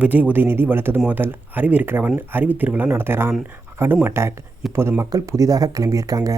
விஜய் உதயநிதி வலுத்தது மோதல் அறிவிருக்கிறவன் அறிவு திருவிழா நடத்துகிறான். கடும் அட்டாக். இப்போது மக்கள் புதிதாக கிளம்பியிருக்காங்க.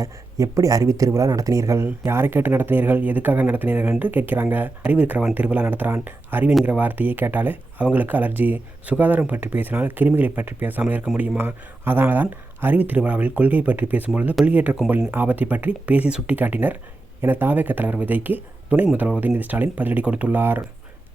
எப்படி அறிவு திருவிழா நடத்தினீர்கள்? யாரை கேட்டு நடத்தினீர்கள்? எதுக்காக நடத்தினீர்கள் என்று கேட்கிறாங்க. அறிவிருக்கிறவன் திருவிழா நடத்துகிறான். அறிவுங்கிற வார்த்தையை கேட்டாலே அவங்களுக்கு அலர்ஜி. சுகாதாரம் பற்றி பேசினால் கிருமிகளை பற்றி பேசாமல் இருக்க முடியுமா? அதனால தான் அறிவு திருவிழாவில் கொள்கை பற்றி பேசும்பொழுது கொள்கையற்ற கும்பலின் ஆபத்தை பற்றி பேசி சுட்டிக்காட்டினர் என தாவேக்க தலைவர் விஜய்க்கு துணை முதல்வர் உதயநிதி ஸ்டாலின் பதிலடி கொடுத்துள்ளார்.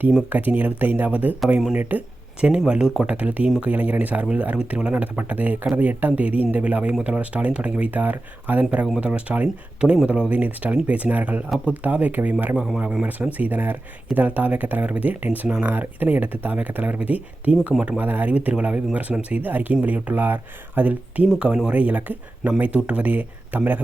திமுக கட்சியின் எழுபத்தைந்தாவது அவை முன்னிட்டு சென்னை வள்ளூர் கோட்டத்தில் திமுக இளைஞரணி சார்பில் அறிவு திருவிழா நடத்தப்பட்டது. கடந்த எட்டாம் தேதி இந்த விழாவை முதல்வர் ஸ்டாலின் தொடங்கி வைத்தார். அதன் பிறகு முதல்வர் ஸ்டாலின் துணை முதல்வர் உதயநிதி ஸ்டாலின் பேசினார்கள். அப்போது தாவேக்கவை மறைமுகமாக விமர்சனம் செய்தனர். இதனால் தாவேக்க தலைவர் விஜய் டென்ஷன் ஆனார். இதனையடுத்து தாவேக்க தலைவர் விஜய் திமுக மற்றும் அதன் அறிவுத் திருவிழாவை விமர்சனம் செய்து அறிக்கையும் வெளியிட்டுள்ளார். அதில் திமுகவின் ஒரே இலக்கு நம்மை தூற்றுவதே. தமிழக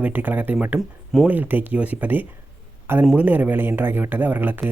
வெற்றி கழகத்தை மட்டும் மூளையில் தேக்கி யோசிப்பதே. அதன் முழுநேர வேலை என்றாகிவிட்டது அவர்களுக்கு.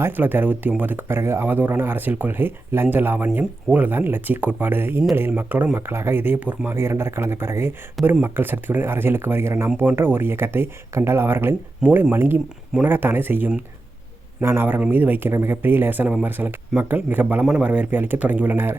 ஆயிரத்தி தொள்ளாயிரத்தி அறுபத்தி ஒன்பதுக்கு பிறகு அவதூறான அரசியல் கொள்கை லஞ்ச லாவண்யம் ஊழல்தான் லட்சிய கோட்பாடு. இந்நிலையில் மக்களுடன் மக்களாக இதயபூர்வமாக இரண்டரை கலந்த பிறகு பெரும் மக்கள் சக்தியுடன் அரசியலுக்கு வருகிற நம் போன்ற ஒரு இயக்கத்தை கண்டால் அவர்களின் மூளை மழுங்கி முனகத்தானே செய்யும். நான் அவர்கள் மீது வைக்கின்ற மிகப்பெரிய லேசான விமர்சனங்களுக்கு மக்கள் மிக பலமான வரவேற்பை அளிக்க தொடங்கியுள்ளனர்.